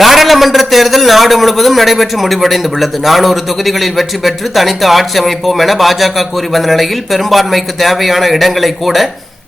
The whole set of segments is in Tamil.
நாடாளுமன்ற தேர்தல் நாடு முழுவதும் நடைபெற்று முடிவடைந்து உள்ளது. நானூறு தொகுதிகளில் வெற்றி பெற்று தனித்து ஆட்சி அமைப்போம் என பாஜக கூறி வந்த நிலையில் பெரும்பான்மைக்கு தேவையான இடங்களை கூட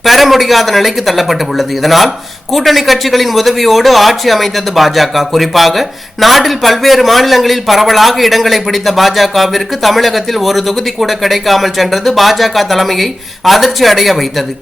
பெற முடியாத நிலைக்கு தள்ளப்பட்டுள்ளது. இதனால் கூட்டணி கட்சிகளின் உதவியோடு ஆட்சி அமைத்தது பாஜக. குறிப்பாக நாட்டில் பல்வேறு மாநிலங்களில் பரவலாக இடங்களை பிடித்த பாஜகவிற்கு தமிழகத்தில் ஒரு தொகுதி கூட கிடைக்காமல் சென்றது பாஜக தலைமையை அதிர்ச்சி அடைய வைத்தது.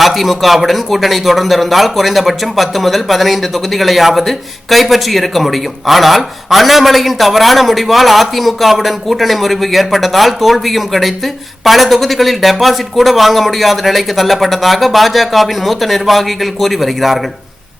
அதிமுகவுடன் கூட்டணி தொடர்ந்திருந்தால் குறைந்தபட்சம் பத்து முதல் பதினைந்து தொகுதிகளையாவது கைப்பற்றி இருக்க முடியும். ஆனால் அண்ணாமலையின் தவறான முடிவால் அதிமுகவுடன் கூட்டணி முறிவு ஏற்பட்டதால் தோல்வியும் கிடைத்து பல தொகுதிகளில் டெபாசிட் கூட வாங்க முடியாத நிலைக்கு தள்ளப்பட்டதாக பாஜகவின் மூத்த நிர்வாகிகள் கூறி வருகிறார்கள்.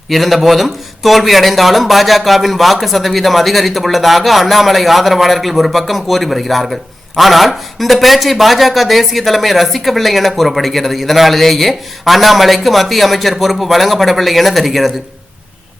இருந்தபோதும் தோல்வி அடைந்தாலும் பாஜகவின் வாக்கு சதவீதம் அதிகரித்துள்ளதாக அண்ணாமலை ஆதரவாளர்கள் ஒரு பக்கம் கூறி வருகிறார்கள். ஆனால் இந்த பேச்சை பாஜக தேசிய தலைமை ரசிக்கவில்லை என கூறப்படுகிறது. இதனாலேயே அண்ணாமலைக்கு மத்திய அமைச்சர் பொறுப்பு வழங்கப்படவில்லை என தெரிகிறது.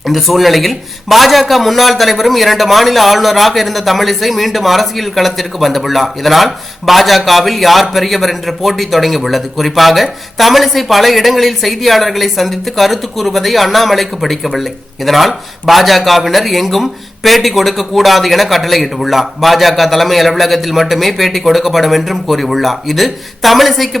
இந்த சூழ்நிலையில் பாஜக முன்னாள் தலைவரும் இரண்டு மாநில ஆளுநராக இருந்த தமிழிசை மீண்டும் அரசியல் களத்திற்கு வந்துள்ளார். இதனால் பாஜகவில் யார் பெரியவர் என்ற போட்டி தொடங்கியுள்ளது. குறிப்பாக தமிழிசை பல இடங்களில் செய்தியாளர்களை சந்தித்து கருத்து கூறுவதை அண்ணாமலைக்கு பிடிக்கவில்லை. இதனால் பாஜகவினர் எங்கும் பேட்டி கொடுக்க கூடாது என கட்டளையிட்டுள்ளார். பாஜக தலைமை அலுவலகத்தில் மட்டுமே பேட்டி கொடுக்கப்படும் என்றும் கூறியுள்ளார். இது தமிழிசைக்கு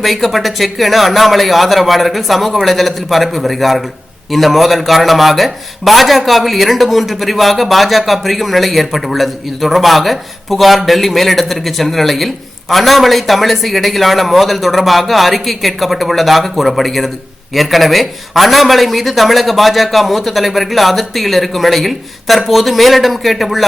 வைக்கப்பட்ட செக் என அண்ணாமலை ஆதரவாளர்கள் சமூக வலைதளத்தில் பரப்பி வருகிறார்கள். இந்த மோதல் காரணமாக பாஜகவில் இரண்டு மூன்று பிரிவாக பாஜக பிரியும் நிலை ஏற்பட்டுள்ளது. இது தொடர்பாக புகார் டெல்லி மேலிடத்திற்கு சென்ற நிலையில் அண்ணாமலை தமிழிசை இடையிலான மோதல் தொடர்பாக அறிக்கை கேட்கப்பட்டுள்ளதாக கூறப்படுகிறது. ஏற்கனவே அண்ணாமலை மீது தமிழக பாஜக மூத்த தலைவர்கள் அதிருப்தியில் இருக்கும் நிலையில் தற்போது மேலிடம் கேட்டுள்ள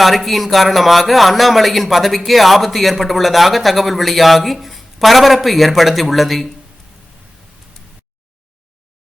அறிக்கையின் காரணமாக அண்ணாமலையின் பதவிக்கே ஆபத்து ஏற்பட்டுள்ளதாக தகவல் வெளியாகி பரபரப்பை ஏற்படுத்தி உள்ளது